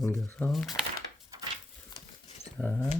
넘겨서 자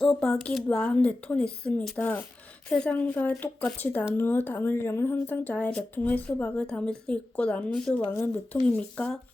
수박이 마음 네톤 있습니다. 세상사에 똑같이 나누어 담으려면 한 상자에 몇 통의 수박을 담을 수 있고 남은 수박은 몇 통입니까?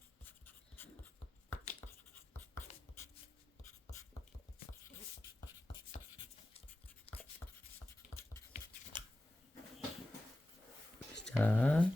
시작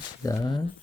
시작